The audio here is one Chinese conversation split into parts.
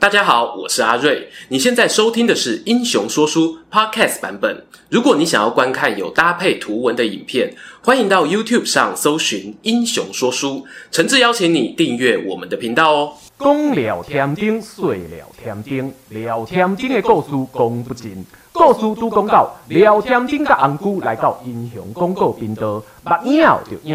大家好，我是阿瑞。你现在收听的是《英雄说书》Podcast 版本。如果你想要观看有搭配图文的影片，欢迎到 YouTube 上搜寻《英雄说书》，诚挚邀请你订阅我们的频道哦。讲聊天钉，碎聊天钉，聊天钉的故事讲不尽。故事都讲到聊天钉甲红姑来到英雄广告频道，目影就影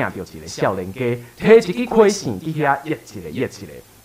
到一个少年家，提一支亏线底下一一个一一个。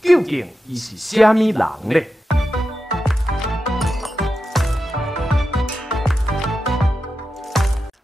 究竟伊是虾米人呢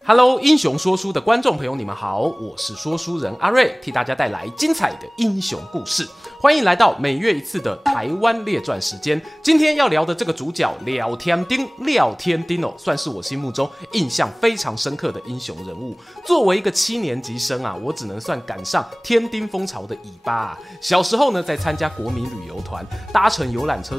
？Hello，英雄说书的观众朋友，你们好，我是说书人阿瑞，替大家带来精彩的英雄故事。欢迎来到每月一次的台湾列传时间。今天要聊的这个主角廖天丁，廖天丁哦，算是我心目中印象非常深刻的英雄人物。作为一个七年级生啊，我只能算赶上天丁风潮的尾巴啊。小时候呢，在参加国民旅游团，搭乘游览车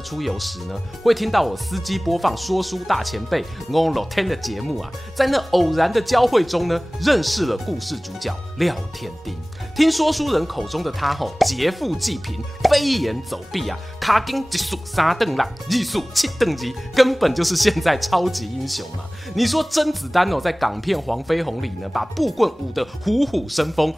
出游时呢，会听到我司机播放说书大前辈欧乐天的节目啊，在那偶然的。交汇中呢，认识了故事主角廖天丁。听说书人口中的他吼，劫富济贫，飞檐走壁啊，卡丁一速三邓浪，艺术七邓级，根本就是现在超级英雄嘛。你说甄子丹哦，在港片《黄飞鸿》里呢，把布棍舞得虎虎生风。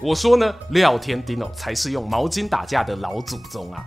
我说呢，廖天丁哦，才是用毛巾打架的老祖宗啊。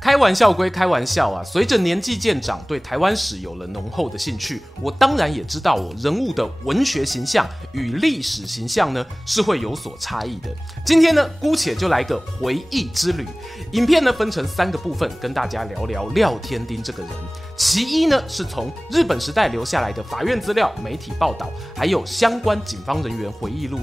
开玩笑归开玩笑啊，随着年纪渐长，对台湾史有了浓厚的兴趣。我当然也知道，我人物的文学形象与历史形象呢是会有所差异的。今天呢，姑且就来个回忆之旅。影片呢分成三个部分，跟大家聊聊廖天丁这个人。其一呢，是从日本时代留下来的法院资料、媒体报道，还有相关警方人员回忆录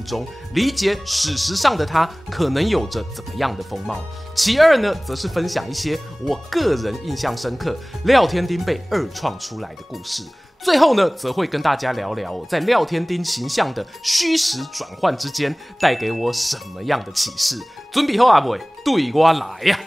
中，理解史实上的他可能有着怎么样的风貌。其二呢，则是分享一些我个人印象深刻廖天丁被二创出来的故事。最后呢，则会跟大家聊聊在廖天丁形象的虚实转换之间，带给我什么样的启示。准备好阿伟？对我来呀！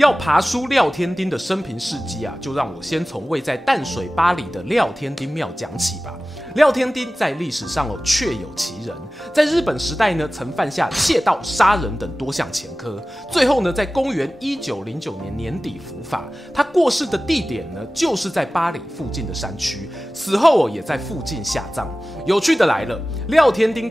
要爬梳廖天丁的生平事迹啊，就让我先从位在淡水八里的廖天丁庙讲起吧。廖天丁在历史上哦确有其人，在日本时代呢，曾犯下窃盗、杀人等多项前科，最后呢，在公元一九零九年年底伏法。他过世的地点呢，就是在八里附近的山区，死后哦也在附近下葬。有趣的来了，廖天丁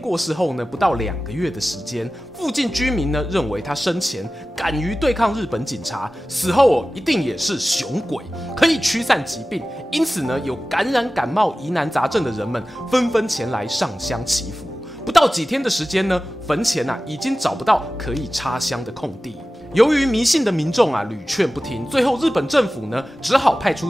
过世后呢，不到两个月的时间，附近居民呢认为他生前敢于对抗日本警察，死后哦一定也是雄鬼，可以驱散疾病，因此呢，有感染感冒疑难杂症的人们纷纷前来上香祈福，不到几天的时间呢，坟前呐、啊、已经找不到可以插香的空地。由于迷信的民众啊屡劝不听，最后日本政府呢只好派出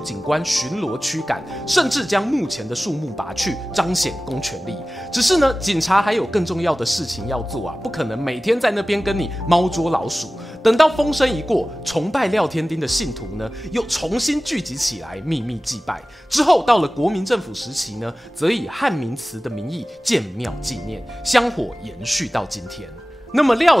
警官巡逻驱赶，甚至将墓前的树木拔去，彰显公权力。只是呢，警察还有更重要的事情要做啊，不可能每天在那边跟你猫捉老鼠。等到风声一过，崇拜廖天丁的信徒呢又重新聚集起来，秘密祭拜。之后到了国民政府时期呢，则以汉民祠的名义建庙纪念，香火延续到今天。那么廖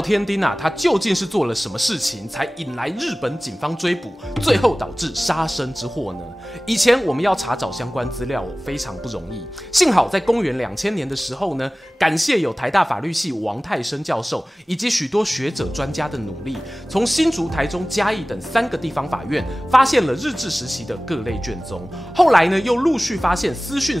天丁啊，他究竟是做了什么事情，才引来日本警方追捕，最后导致杀身之祸呢？以前我们要查找相关资料非常不容易，幸好在公元两千年的时候呢，感谢有台大法律系王泰生教授以及许多学者专家的努力，从新竹、台中、嘉义等三个地方法院发现了日治时期的各类卷宗。后来呢，又陆续发现私讯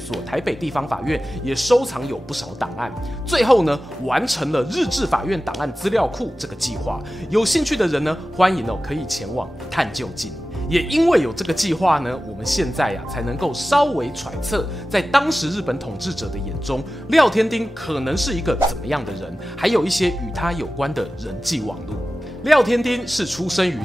所台北地方法院也收藏有不少档案，最后呢，完成了日治法院。档案资料库这个计划，有兴趣的人呢，欢迎哦，可以前往一探究竟。也因为有这个计划呢，我们现在呀、啊，才能够稍微揣测，在当时日本统治者的眼中，廖天丁可能是一个怎么样的人，还有一些与他有关的人际网络。廖天丁是出生于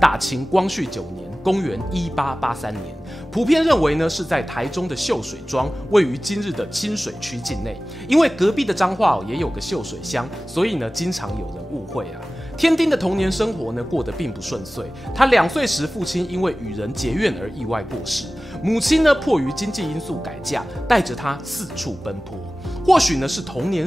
大清光绪九年。公元一八八三年，普遍认为呢是在台中的秀水庄，位于今日的清水区境内。因为隔壁的彰化也有个秀水乡，所以呢经常有人误会啊。天丁的童年生活呢过得并不顺遂。他两岁时，父亲因为与人结怨而意外过世，母亲呢迫于经济因素改嫁，带着他四处奔波。或许呢是童年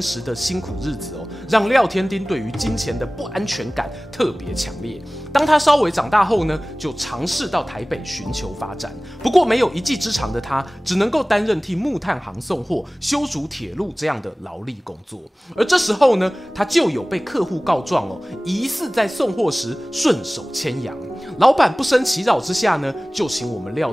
时的辛苦日子哦，让廖天丁对于金钱的不安全感特别强烈。当他稍微长大后呢，就尝试到台北寻求发展。不过没有一技之长的他，只能够担任替木炭行送货、修筑铁路这样的劳力工作。而这时候呢，他就有被客户告状哦，疑似在送货时顺手牵羊。老板不胜其扰之下呢，就请我们廖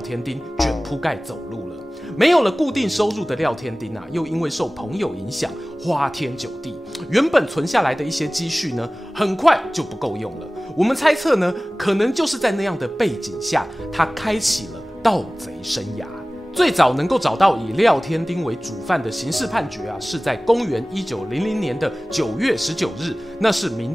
天丁卷铺盖走路了。没有了固定收入的廖天丁啊，又因为受朋友影响，花天酒地，原本存下来的一些积蓄呢，很快就不够用了。我们猜测呢，可能就是在那样的背景下，他开启了盗贼生涯。最早能够找到以廖天丁为主犯的刑事判决啊，是在公元一九零零年的九月十九日，那是明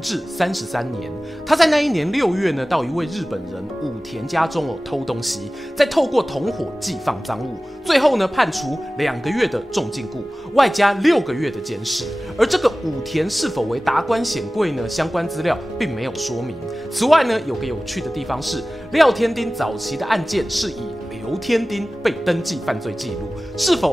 治三十三年。他在那一年六月呢，到一位日本人武田家中哦偷东西，再透过同伙寄放赃物，最后呢判处两个月的重禁锢，外加六个月的监视。而这个武田是否为达官显贵呢？相关资料并没有说明。此外呢，有个有趣的地方是，廖天丁早期的案件是以刘天丁被登记犯罪记录，是否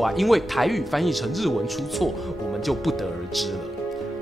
啊因为台语翻译成日文出错，我们就不得而知了。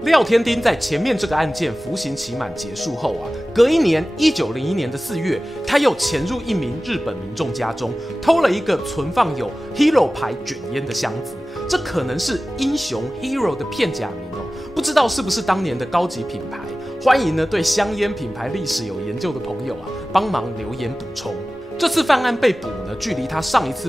廖天丁在前面这个案件服刑期满结束后啊，隔一年，一九零一年的四月，他又潜入一名日本民众家中，偷了一个存放有 Hero 牌卷烟的箱子，这可能是英雄 Hero 的片假名哦，不知道是不是当年的高级品牌？欢迎呢对香烟品牌历史有研究的朋友啊，帮忙留言补充。这次犯案被捕呢，距离他上一次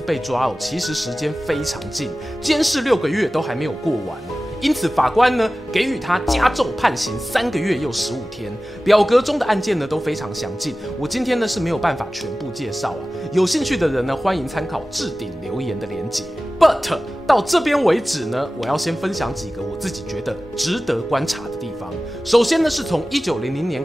被抓哦，其实时间非常近，监视六个月都还没有过完，因此法官呢给予他加重判刑三个月又十五天。表格中的案件呢都非常详尽，我今天呢是没有办法全部介绍啊，有兴趣的人呢欢迎参考置顶留言的连结。But 到这边为止呢，我要先分享几个我自己觉得值得观察的地方。首先呢，是从一九零零年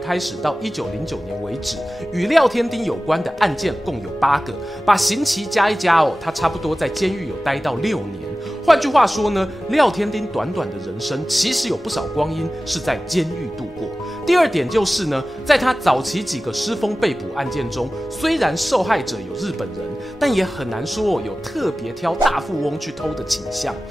开始到一九零九年为止，与廖天丁有关的案件共有八个，把刑期加一加哦，他差不多在监狱有待到六年。换句话说呢，廖天丁短短的人生其实有不少光阴是在监狱度过。第二点就是呢，在他早期几个失风被捕案件中，虽然受害者有日本人，但也很难说有特别挑大富翁去偷的倾向。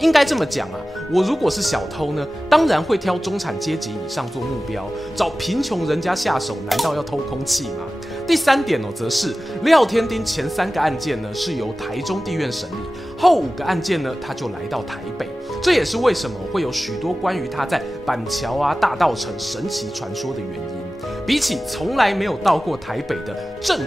应该这么讲啊，我如果是小偷呢，当然会挑中产阶级以上做目标，找贫穷人家下手，难道要偷空气吗？第三点哦，则是廖天丁前三个案件呢是由台中地院审理，后五个案件呢他就来到台北。这也是为什么会有许多关于他在板桥啊、大道城神奇传说的原因。比起从来没有到过台北的郑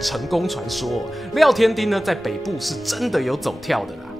成功传说，廖天丁呢在北部是真的有走跳的啦。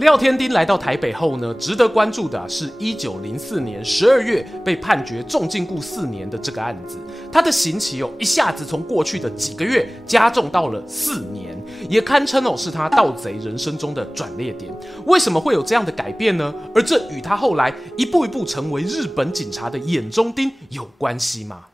廖天丁来到台北后呢，值得关注的是一九零四年十二月被判决重禁锢四年的这个案子，他的刑期哦一下子从过去的几个月加重到了四年，也堪称哦是他盗贼人生中的转捩点。为什么会有这样的改变呢？而这与他后来一步一步成为日本警察的眼中钉有关系吗？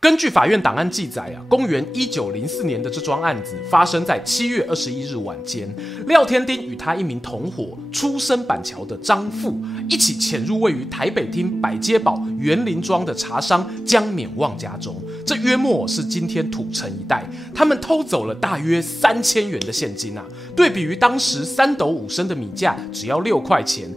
根据法院档案记载啊，公元一九零四年的这桩案子发生在七月二十一日晚间。廖天丁与他一名同伙，出身板桥的张富，一起潜入位于台北厅百街堡园林庄的茶商江勉旺家中。这约莫是今天土城一带。他们偷走了大约三千元的现金啊。对比于当时三斗五升的米价只要六块钱，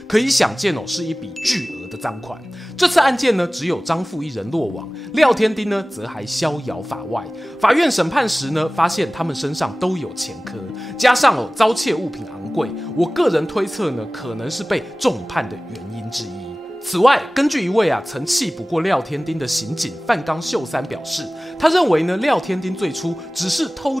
可以想见哦，是一笔巨额赃款。这次案件呢，只有张富一人落网，廖天丁呢，则还逍遥法外。法院审判时呢，发现他们身上都有前科，加上哦，遭窃物品昂贵，我个人推测呢，可能是被重判的原因之一。此外，根据一位啊曾缉捕过廖天丁的刑警范刚秀三表示，他认为呢廖天丁最初只是偷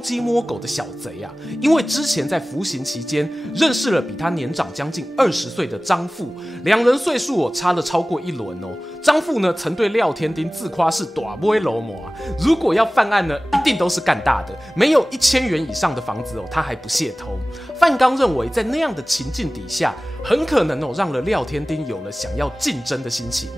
鸡摸狗的小贼啊，因为之前在服刑期间认识了比他年长将近二十岁的张富，两人岁数差了超过一轮哦。张富呢曾对廖天丁自夸是大尾鲈鳗啊，如果要犯案呢，一定都是干大的，没有一千元以上的房子哦，他还不屑偷。范刚认为，在那样的情境底下，很可能哦让了廖天丁有了想要竞争的心情，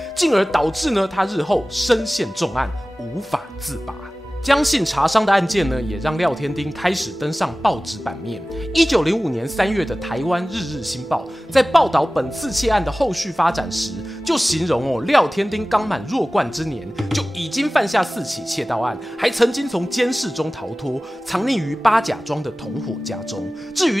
进而导致呢他日后身陷重案，无法自拔。江姓茶商的案件呢，也让廖天丁开始登上报纸版面。一九零五年三月的台湾日日新报在报道本次窃案的后续发展时，就形容哦，廖天丁刚满弱冠之年，就已经犯下四起窃盗案，还曾经从监视中逃脱，藏匿于八甲庄的同伙家中。至于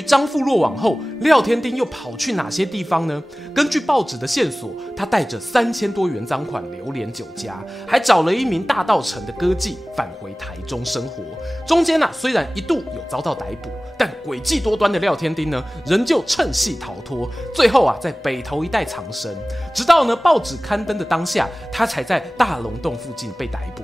张富落网后，廖天丁又跑去哪些地方呢？根据报纸的线索，他带着三千多元赃款流连酒家，还找了一名大稻埕的歌妓返回台中生活。中间呢、虽然一度有遭到逮捕，但诡计多端的廖天丁呢，仍旧趁隙逃脱，最后啊，在北投一带藏身，直到呢报纸刊登的当下，他才在大龙洞附近被逮捕。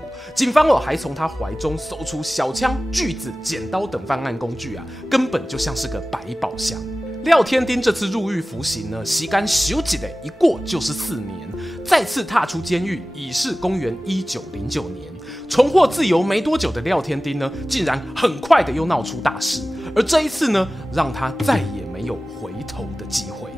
警方哦，还从他怀中搜出小枪、锯子、剪刀等犯案工具啊，根本就像是个百宝箱。廖天丁这次入狱服刑呢，时间修几的一过就是四年，再次踏出监狱已是公元一九零九年，重获自由没多久的廖天丁呢，竟然很快的又闹出大事，而这一次呢，让他再也没有回头的机会。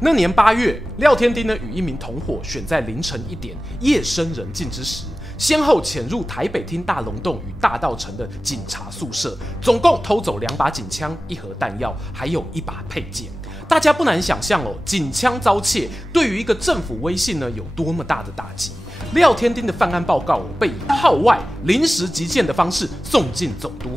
那年八月，廖天丁呢与一名同伙选在凌晨一点夜深人静之时。先后潜入台北厅大龙洞与大道城的警察宿舍，总共偷走两把警枪、一盒弹药，还有一把配件。大家不难想象哦，警枪遭窃对于一个政府威信呢有多么大的打击。廖天丁的犯案报告被以号外临时急件的方式送进总督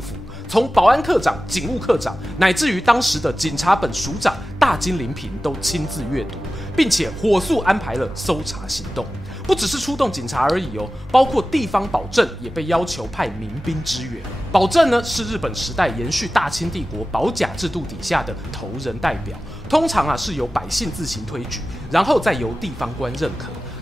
府，从保安科长、警务科长，乃至于当时的警察本署长大金林平都亲自阅读，并且火速安排了搜查行动。不只是出动警察而已哦，包括地方保证也被要求派民兵支援。保证呢是日本时代延续大清帝国保甲制度底下的头人代表，通常啊是由百姓自行推举，然后再由地方官认可。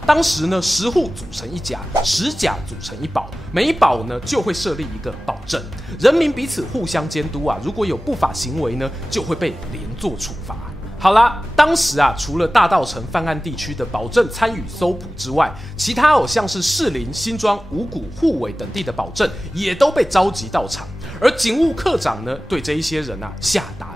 当时呢十户组成一甲，十甲组成一保，每一保呢就会设立一个保证，人民彼此互相监督啊，如果有不法行为呢，就会被连坐处罚。好啦，当时啊，除了大稻城犯案地区的保证参与搜捕之外，其他偶像是士林、新庄、五股、沪尾等地的保证也都被召集到场。而警务科长呢，对这一些人啊下达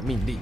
命令：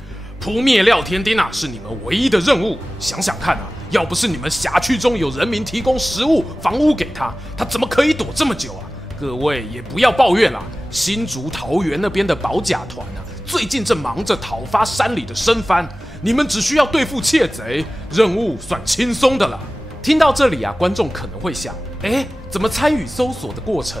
扑灭廖天丁啊，是你们唯一的任务。想想看啊，要不是你们辖区中有人民提供食物、房屋给他，他怎么可以躲这么久啊？各位也不要抱怨啦，新竹桃园那边的保甲团啊。最近正忙着讨伐山里的生番，你们只需要对付窃贼，任务算轻松的了。听到这里啊，观众可能会想，诶，怎么参与搜索的过程，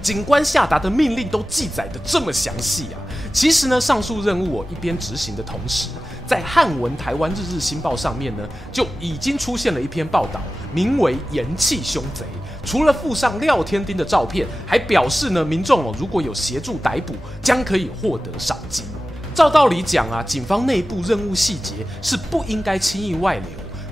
警官下达的命令都记载的这么详细啊？其实呢，上述任务我一边执行的同时，在汉文台湾日日新报上面呢，就已经出现了一篇报道，名为“盐气凶贼”。除了附上廖天丁的照片，还表示呢，民众哦，如果有协助逮捕，将可以获得赏金。照道理讲啊，警方内部任务细节是不应该轻易外流。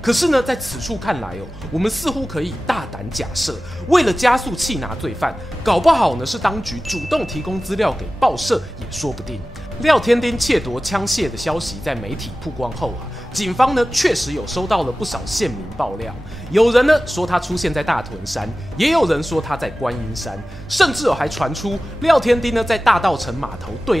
可是呢，在此处看来哦，我们似乎可以大胆假设，为了加速缉拿罪犯，搞不好呢是当局主动提供资料给报社也说不定。廖天丁窃夺枪械的消息在媒体曝光后啊，警方呢确实有收到了不少线民爆料。有人呢说他出现在大屯山，也有人说他在观音山，甚至有还传出廖天丁呢在大道城码头对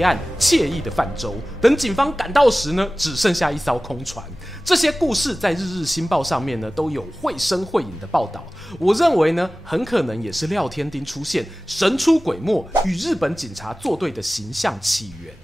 岸惬意的泛舟。等警方赶到时呢，只剩下一艘空船。这些故事在日日新报上面呢都有绘声绘影的报道。我认为呢，很可能也是廖天丁出现神出鬼没，与日本警察作对的形象起源。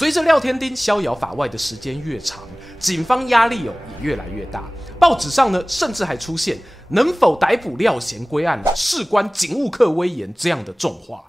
随着廖天丁逍遥法外的时间越长，警方压力哦也越来越大。报纸上呢，甚至还出现能否逮捕廖贤归案，事关警务课威严这样的重话。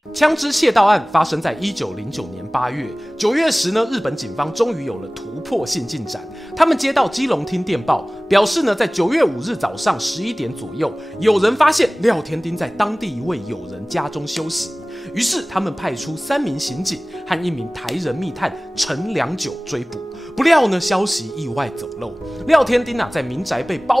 枪支窃盗案发生在一九零九年八月，九月时呢，日本警方终于有了突破性进展。他们接到基隆厅电报，表示呢，在九月五日早上十一点左右，有人发现廖天丁在当地一位友人家中休息。于是他们派出三名刑警和一名台人密探陈良久追捕，不料呢，消息意外走漏，廖天丁啊在民宅被包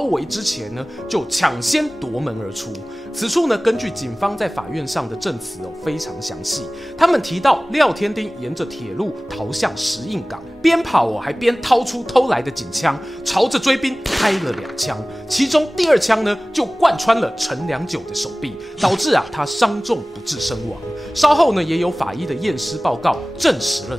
围之前呢，就抢先夺门而出。此处呢，根据警方在法院上的证词哦，非常详细。他们提到廖天丁沿着铁路逃向石印港，边跑哦还边掏出偷来的警枪，朝着追兵开了两枪，其中第二枪呢就贯穿了陈良久的手臂，导致啊他伤重不治身亡。稍后呢，也有法医的验尸报告证实了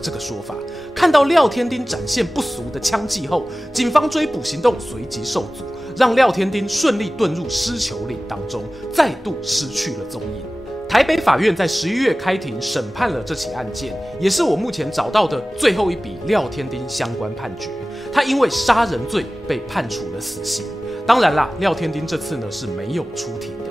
这个说法。看到廖天丁展现不俗的枪技后，警方追捕行动随即受阻，让廖天丁顺利遁入狮球岭当中，再度失去了踪影。台北法院在十一月开庭审判了这起案件，也是我目前找到的最后一笔廖天丁相关判决。他因为杀人罪被判处了死刑。当然啦，廖天丁这次呢是没有出庭的。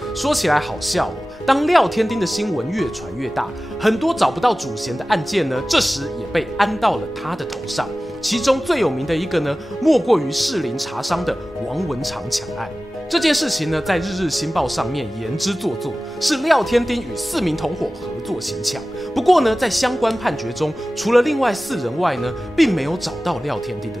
说起来好笑哦，当廖天丁的新闻越传越大，很多找不到主嫌的案件呢，这时也被安到了他的头上。其中最有名的一个呢，莫过于士林茶商的王文长抢案。这件事情呢，在《日日新报》上面言之凿凿，是廖天丁与四名同伙合作行抢。不过呢，在相关判决中，除了另外四人外呢，并没有找到廖天丁的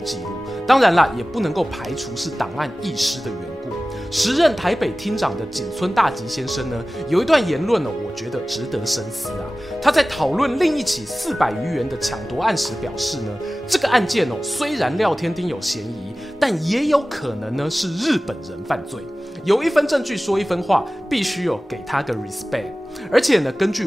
记录。当然啦，也不能够排除是档案遗失的缘故。时任台北厅长的井村大吉先生呢，有一段言论呢，我觉得值得深思啊。他在讨论另一起四百余元的抢夺案时表示呢，这个案件哦，虽然廖天丁有嫌疑，但也有可能呢是日本人犯罪。有一分证据说一分话，必须有给他个 respect。而且呢，根据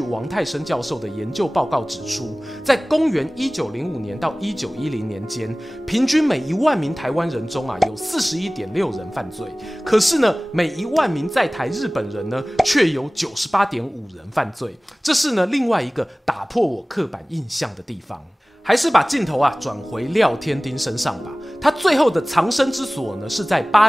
王泰生教授的研究报告指出，在公元一九零五年到一九一零年间，平均每一万名台湾人中啊，有四十一点六人犯罪。可是呢，每一万名在台日本人呢，却有九十八点五人犯罪。这是呢，另外一个打破我刻板印象的地方。还是把镜头啊转回廖天丁身上吧。他最后的藏身之所呢，是在巴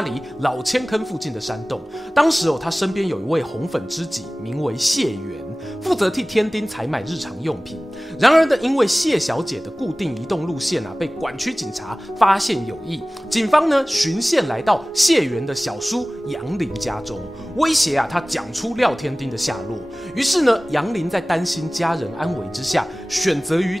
黎老千坑附近的山洞。当时哦，他身边有一位红粉知己，名为谢元，负责替天丁采买日常用品。然而呢，因为谢小姐的固定移动路线啊，被管区警察发现有异，警方呢循线来到谢元的小叔杨林家中，威胁啊他讲出廖天丁的下落。于是呢，杨林在担心家人安危之下，选择与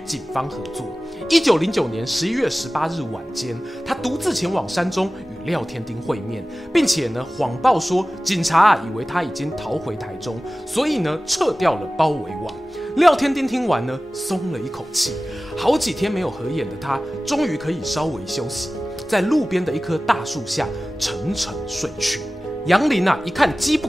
警方合作。一九零九年十一月十八日晚间，他独自前往山中与廖天丁会面，并且呢谎报说警察啊以为他已经逃回台中，所以呢撤掉了包围网。廖天丁听完呢松了一口气，好几天没有合眼的他，终于可以稍微休息，在路边的一棵大树下沉沉睡去。杨林啊一看机不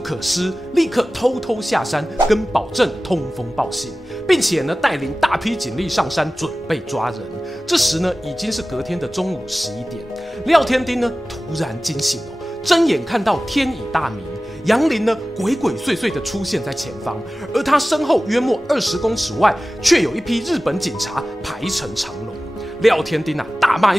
可失，立刻偷偷下山跟保正通风报信。并且呢，带领大批警力上山准备抓人。这时呢，已经是隔天的中午十一点。廖天丁呢，突然惊醒哦，睁眼看到天已大明，杨林呢，鬼鬼祟祟地出现在前方，而他身后约莫二十公尺外，却有一批日本警察排成长龙。廖天丁啊，大骂一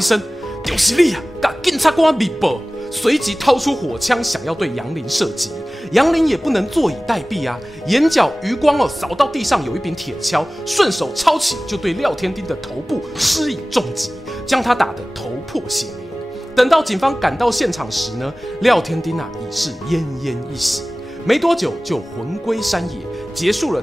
声：“就是你啊，甲警察官密报！”随即掏出火枪，想要对杨林射击。杨林也不能坐以待毙啊，眼角余光哦扫到地上有一柄铁锹，顺手抄起就对廖天丁的头部施以重击，将他打得头破血流。等到警方赶到现场时呢，廖天丁啊已是奄奄一息，没多久就魂归山野，结束了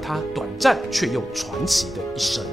他短暂却又传奇的一生。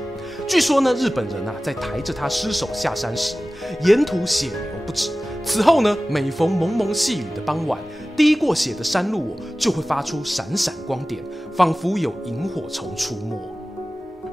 据说呢，日本人啊在抬着他尸首下山时，沿途血流不止。此后呢，每逢蒙蒙细雨的傍晚，滴过血的山路就会发出闪闪光点，仿佛有萤火虫出没。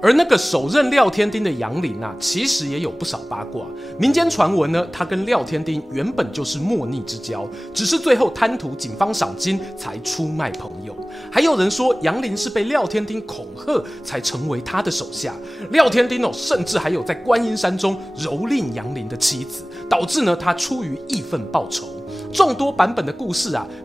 而那个首任廖天丁的杨林啊，其实也有不少八卦。民间传闻呢，他跟廖天丁原本就是莫逆之交，只是最后贪图警方赏金才出卖朋友。还有人说杨林是被廖天丁恐吓才成为他的手下。廖天丁哦，甚至还有在观音山中蹂躏杨林的妻子，导致呢他出于义愤报仇。众多版本的故事啊，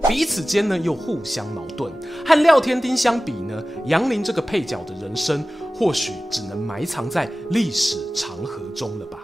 彼此间呢又互相矛盾。和廖天丁相比呢，杨林这个配角的人生，或许只能埋藏在历史长河中了吧。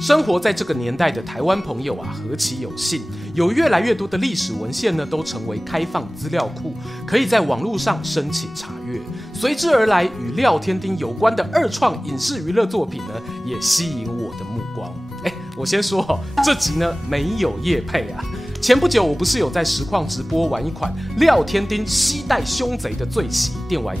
生活在这个年代的台湾朋友啊，何其有幸，有越来越多的历史文献呢，都成为开放资料库，可以在网络上申请查阅。随之而来，与廖天丁有关的二创影视娱乐作品呢，也吸引我的目光。哎，我先说哦，这集呢没有叶配啊。前不久我不是有在实况直播玩一款廖天丁携带凶贼的罪棋电玩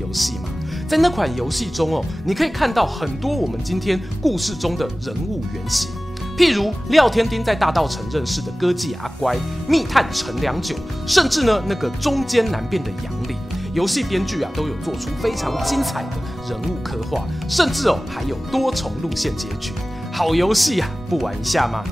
游戏吗？在那款游戏中哦，你可以看到很多我们今天故事中的人物原型，譬如廖天丁在大道城认识的歌妓阿乖、密探陈良久，甚至呢那个中坚难辨的杨林。游戏编剧啊都有做出非常精彩的人物刻画，甚至哦还有多重路线结局。好游戏啊，不玩一下吗？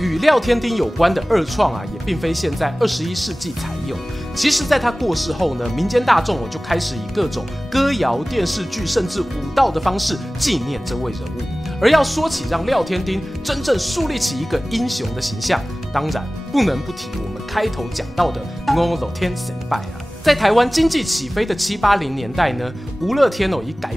与廖天丁有关的二创啊，也并非现在二十一世纪才有。其实，在他过世后呢，民间大众我就开始以各种歌谣、电视剧，甚至舞蹈的方式纪念这位人物。而要说起让廖天丁真正树立起一个英雄的形象，当然不能不提我们开头讲到的吴乐天神拜啊。在台湾经济起飞的七八零年代呢，吴乐天哦以改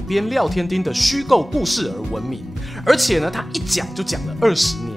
编廖天丁的虚构故事而闻名，而且呢，他一讲就讲了二十年，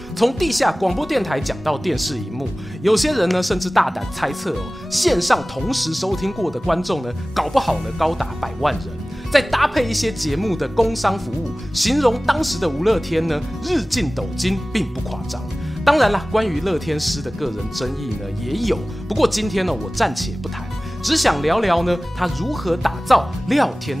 从地下广播电台讲到电视荧幕，有些人呢甚至大胆猜测哦，线上同时收听过的观众呢，搞不好呢高达百万人。再搭配一些节目的工商服务，形容当时的吴乐天呢日进斗金，并不夸张。当然啦，关于乐天师的个人争议呢也有，不过今天呢我暂且不谈。只想聊聊呢，他如何打造廖天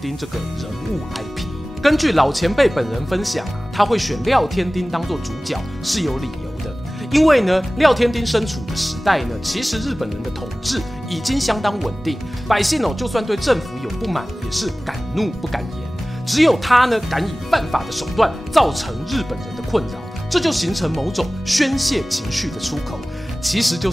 丁这个人物 IP。根据老前辈本人分享啊，他会选廖天丁当做主角是有理由的。因为呢，廖天丁身处的时代呢，其实日本人的统治已经相当稳定，百姓哦，就算对政府有不满，也是敢怒不敢言。只有他呢，敢以犯法的手段造成日本人的困扰，这就形成某种宣泄情绪的出口，其实就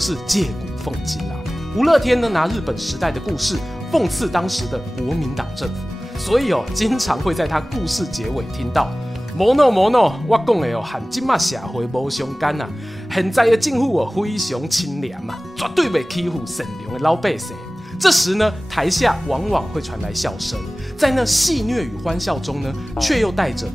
是借古讽今啦。吴乐天呢，拿日本时代的故事讽刺当时的国民党政府，所以哦，经常会在他故事结尾听到“无诺无诺”，我讲的哦，和今麦社会无相干呐。现在的政府哦，非常清廉嘛，绝对袂欺负善良的老百姓。这时呢，台下往往会传来笑声，在那戏谑与欢笑中呢，却又带着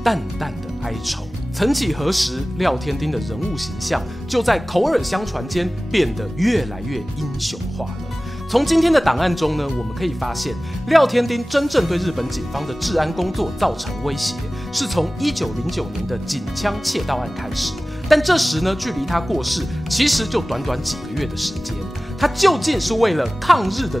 淡淡的哀愁。曾几何时，廖天丁的人物形象就在口耳相传间变得越来越英雄化了。从今天的档案中呢，我们可以发现，廖天丁真正对日本警方的治安工作造成威胁，是从一九零九年的警枪窃盗案开始。但这时呢，距离他过世其实就短短几个月的时间。他究竟是为了抗日的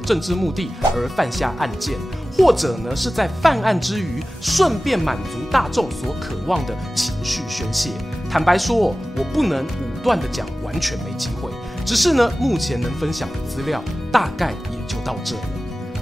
政治目的而犯下案件？或者呢，是在犯案之余，顺便满足大众所渴望的情绪宣泄。坦白说，我不能武断的讲，完全没机会。只是呢，目前能分享的资料大概也就到这了。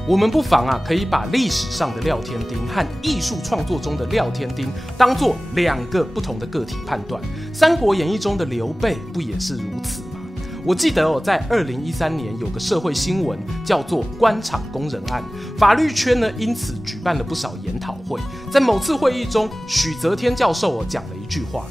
我们不妨啊，可以把历史上的廖天丁和艺术创作中的廖天丁当做两个不同的个体判断。《三国演义》中的刘备不也是如此吗？我记得哦，在二零一三年有个社会新闻叫做“官场工人案”，法律圈呢因此举办了不少研讨会。在某次会议中，许则天教授哦讲了一句话：“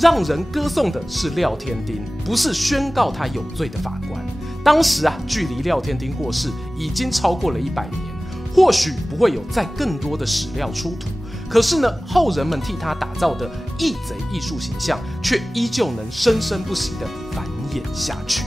让人歌颂的是廖天丁，不是宣告他有罪的法官。”当时啊，距离廖天丁过世已经超过了一百年，或许不会有再更多的史料出土，可是呢，后人们替他打造的义贼艺术形象，却依旧能生生不息的繁衍下去。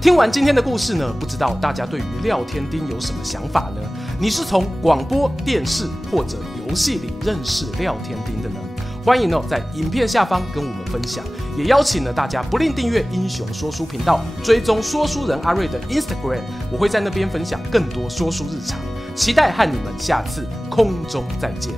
听完今天的故事呢，不知道大家对于廖天丁有什么想法呢？你是从广播电视或者游戏里认识廖天丁的呢？欢迎哦，在影片下方跟我们分享，也邀请了大家不吝订阅英雄说书频道，追踪说书人阿瑞的 Instagram，我会在那边分享更多说书日常，期待和你们下次空中再见。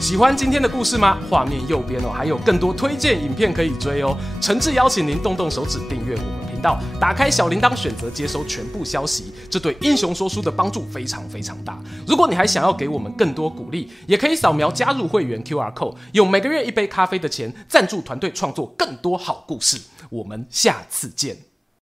喜欢今天的故事吗？画面右边哦，还有更多推荐影片可以追哦。诚挚邀请您动动手指订阅我们频道，打开小铃铛，选择接收全部消息，这对英雄说书的帮助非常非常大。如果你还想要给我们更多鼓励，也可以扫描加入会员 QR code，用每个月一杯咖啡的钱赞助团队创作更多好故事。我们下次见。